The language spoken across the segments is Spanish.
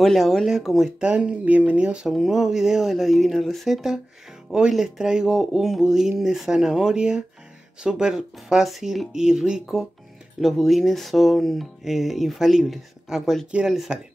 Hola, hola, ¿cómo están? Bienvenidos a un nuevo video de la Divina Receta. Hoy les traigo un budín de zanahoria, súper fácil y rico. Los budines son eh, infalibles, a cualquiera le salen.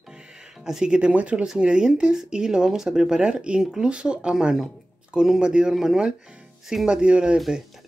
Así que te muestro los ingredientes y lo vamos a preparar incluso a mano, con un batidor manual sin batidora de pedestal.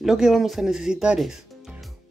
Lo que vamos a necesitar es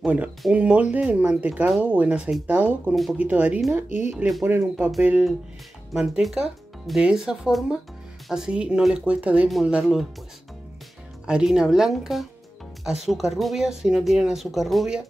bueno, un molde en mantecado o en aceitado con un poquito de harina y le ponen un papel manteca de esa forma, así no les cuesta desmoldarlo después. Harina blanca, azúcar rubia, si no tienen azúcar rubia,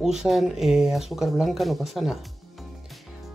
usan eh, azúcar blanca, no pasa nada.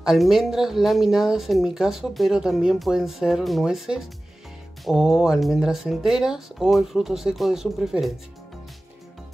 Almendras laminadas en mi caso, pero también pueden ser nueces o almendras enteras o el fruto seco de su preferencia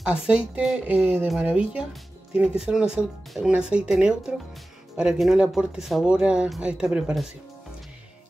aceite eh, de maravilla. Tiene que ser un aceite, neutro para que no le aporte sabor a, esta preparación.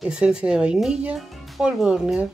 Esencia de vainilla, polvo de hornear,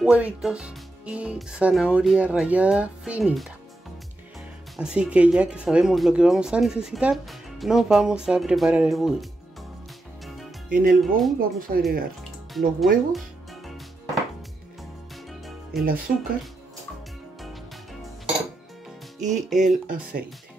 huevitos y zanahoria rallada finita. Así que ya que sabemos lo que vamos a necesitar, nos vamos a preparar el budín. En el bowl vamos a agregar los huevos, el azúcar, y el aceite.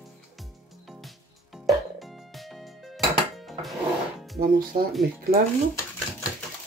Vamos a mezclarlo.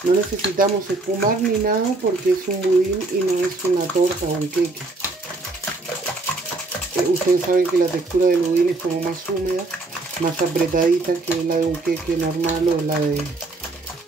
No necesitamos espumar ni nada porque es un budín y no es una torta o un queque. Eh, ustedes saben que la textura del budín es como más húmeda, más apretadita que la de un queque normal o la de,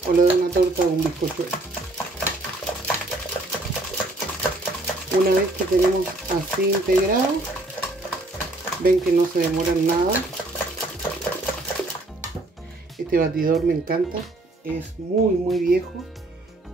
o la de una torta o un bizcochuelo. Una vez que tenemos así integrado, ven que no se demoran nada. Este batidor me encanta. Es muy muy viejo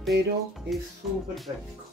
pero es súper práctico.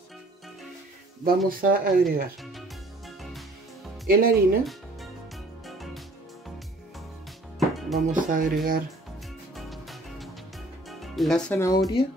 Vamos a agregar el harina. Vamos a agregar la zanahoria.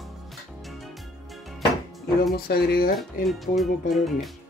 Y vamos a agregar el polvo para hornear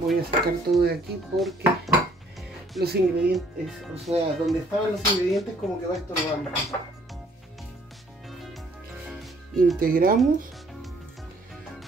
voy a sacar todo de aquí porque los ingredientes, o sea, donde estaban los ingredientes como que va a estorbar. Integramos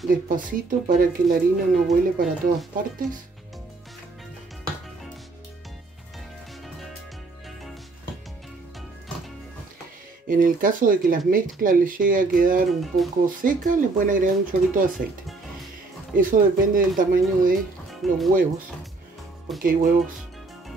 despacito para que la harina no huele para todas partes. En el caso de que las mezclas les llegue a quedar un poco seca, le pueden agregar un chorrito de aceite. Eso depende del tamaño de los huevos, porque hay huevos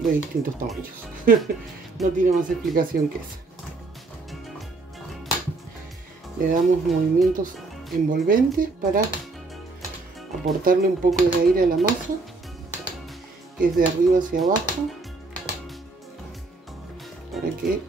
de distintos tamaños. no tiene más explicación que esa. Le damos movimientos envolventes para aportarle un poco de aire a la masa, que es de arriba hacia abajo, para que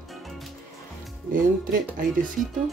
le entre airecito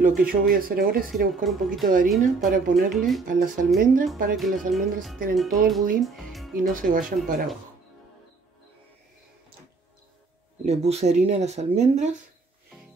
Lo que yo voy a hacer ahora es ir a buscar un poquito de harina para ponerle a las almendras para que las almendras estén en todo el budín y no se vayan para abajo. Le puse harina a las almendras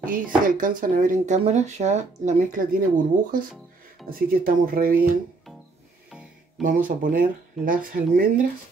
y se alcanzan a ver en cámara ya la mezcla tiene burbujas, así que estamos re bien. Vamos a poner las almendras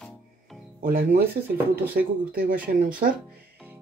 o las nueces, el fruto seco que ustedes vayan a usar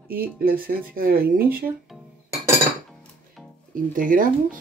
y la esencia de vainilla integramos.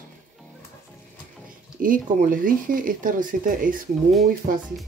Y como les dije esta receta es muy fácil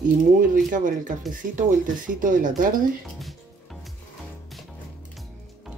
y muy rica para el cafecito o el tecito de la tarde.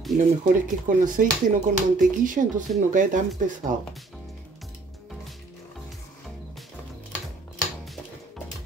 Y lo mejor es que es con aceite no con mantequilla entonces no cae tan pesado.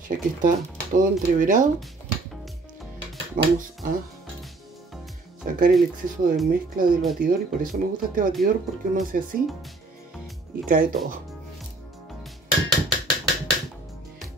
Ya que está todo entreverado vamos a sacar el exceso de mezcla del batidor y por eso me gusta este batidor porque uno hace así y cae todo.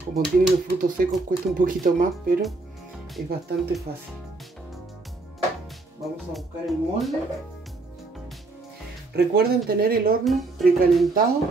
Como tiene los frutos secos cuesta un poquito más pero es bastante fácil. Vamos a buscar el molde. Recuerden tener el horno precalentado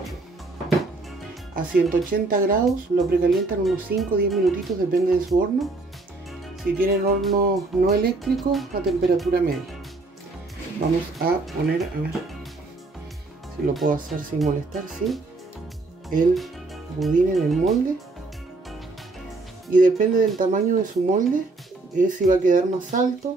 a 180 grados. Lo precalientan unos 5 o 10 minutitos depende de su horno si tienen horno no eléctrico a temperatura media vamos a poner a ver si lo puedo hacer sin molestar ¿sí? el budín en el molde y depende del tamaño de su molde es si va a quedar más alto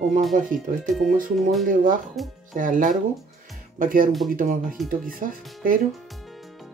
o más bajito. Este como es un molde bajo, o sea largo, va a quedar un poquito más bajito quizás, pero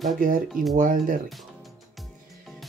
va a quedar igual de rico.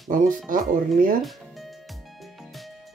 Vamos a hornear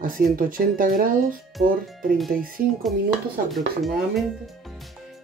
a 180 grados por 35 minutos aproximadamente.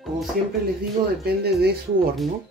Como siempre les digo, depende de su horno.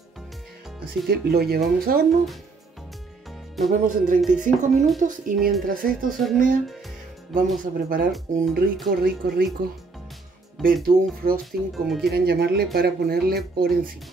Así que lo llevamos a horno. Nos vemos en 35 minutos y mientras esto se hornea, vamos a preparar un rico, rico, rico betún, frosting, como quieran llamarle, para ponerle por encima.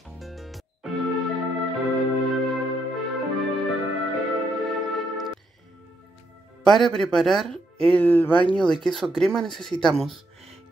Para preparar el baño de queso crema necesitamos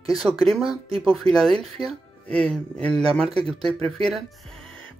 queso crema tipo Filadelfia, eh, en la marca que ustedes prefieran,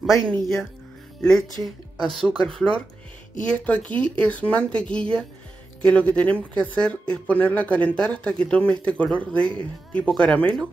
vainilla, leche, azúcar, flor y esto aquí es mantequilla que lo que tenemos que hacer es ponerla a calentar hasta que tome este color de tipo caramelo.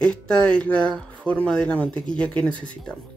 Esta es la forma de la mantequilla que necesitamos.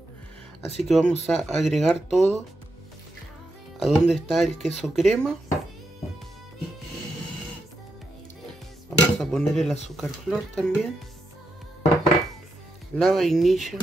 Así que vamos a agregar todo a donde está el queso crema. A poner el azúcar flor también. La vainilla.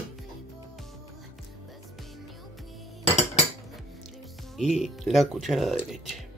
Y la cucharada de leche.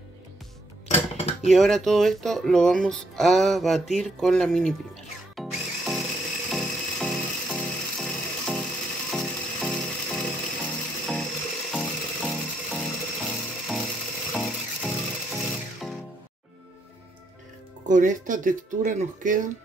Y ahora todo esto lo vamos a batir con la mini primer. Con esta textura nos quedan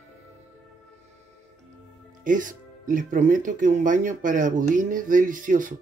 es les prometo que un baño para budines delicioso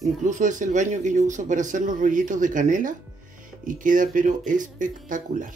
incluso es el baño que yo uso para hacer los rollitos de canela y queda pero espectacular.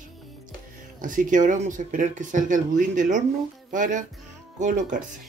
Así que ahora vamos a esperar que salga el budín del horno para colocarse.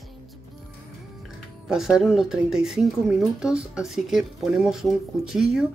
Pasaron los 35 minutos, así que ponemos un cuchillo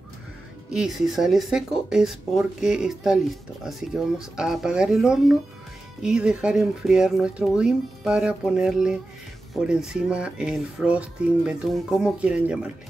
y si sale seco es porque está listo. Así que vamos a apagar el horno y dejar enfriar nuestro budín para ponerle por encima el frosting, betún, como quieran llamarle.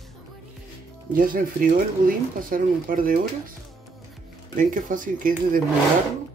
Ya se enfrió el budín, pasaron un par de horas ¿Ven qué fácil que es de desmodarlo?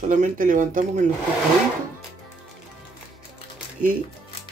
Solamente levantamos en los costaditos y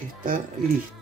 está listo.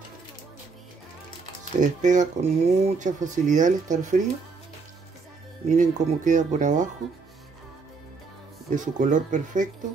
Se despega con mucha facilidad al estar frío. Miren cómo queda por abajo. De su color perfecto.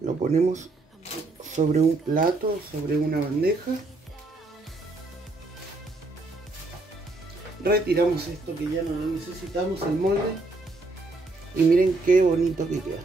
Lo ponemos sobre un plato, sobre una bandeja. retiramos esto que ya no lo necesitamos, el molde. Y miren qué bonito que queda.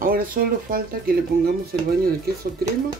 Ahora solo falta que le pongamos el baño de queso crema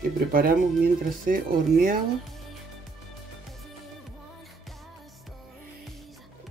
que preparamos mientras se horneaba.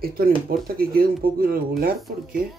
Esto no importa que quede un poco irregular porque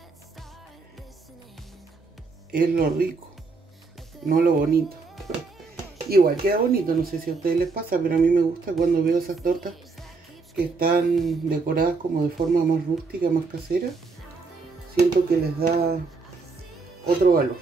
es lo rico, no lo bonito. Igual queda bonito, no sé si a ustedes les pasa, pero a mí me gusta cuando veo esas tortas que están decoradas como de forma más rústica, más casera. Siento que les da otro valor.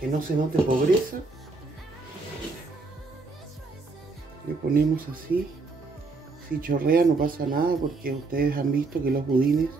Que no se note pobreza. Le ponemos así. Si chorrea no pasa nada porque ustedes han visto que los budines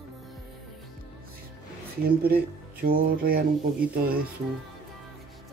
siempre chorrean un poquito de su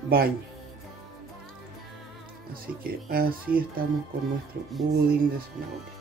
baño. Así que así estamos con nuestro budín de zanahoria.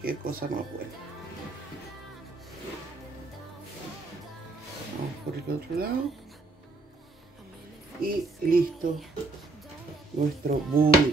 Qué cosa más buena. Vamos por el otro lado. Y listo nuestro budín.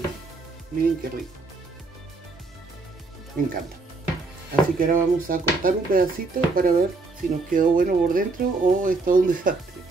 Miren qué rico. Me encanta. Así que ahora vamos a cortar un pedacito para ver si nos quedó bueno por dentro o es todo un desastre.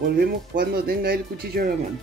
Volvemos cuando tenga el cuchillo en la mano.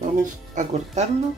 Vamos a cortarlo.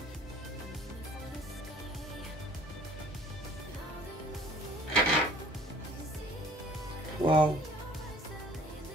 Wow.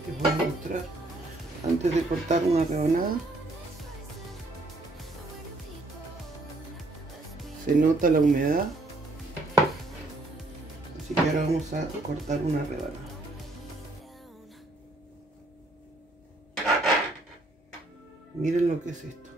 Les voy a mostrar antes de cortar una rebanada. Se nota la humedad. Vamos a cortar una rebanada. Miren lo que es esto.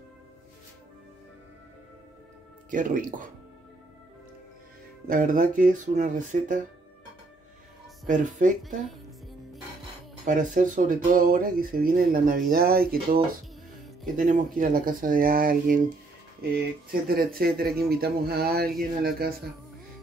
Qué rico. La verdad que es una receta perfecta para hacer sobre todo ahora que se viene la Navidad y que todos que tenemos que ir a la casa de alguien, eh, etcétera, etcétera, que invitamos a alguien a la casa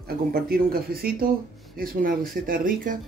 a compartir un cafecito. Es una receta rica,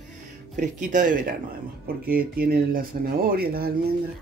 fresquita de verano además, porque tiene la zanahoria, las almendras.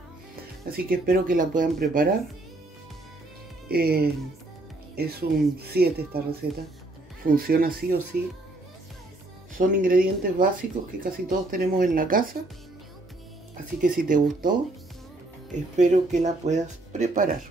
Así que espero que la puedan preparar. Eh, es un 7 esta receta. Funciona sí o sí. Son ingredientes básicos que casi todos tenemos en la casa. Así que si te gustó, espero que la puedas preparar.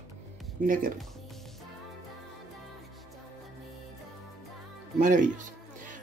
Mira qué rico. Maravilloso.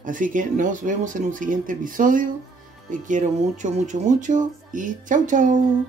Así que nos vemos en un siguiente episodio. Te quiero mucho, mucho, mucho. Y chau, chau.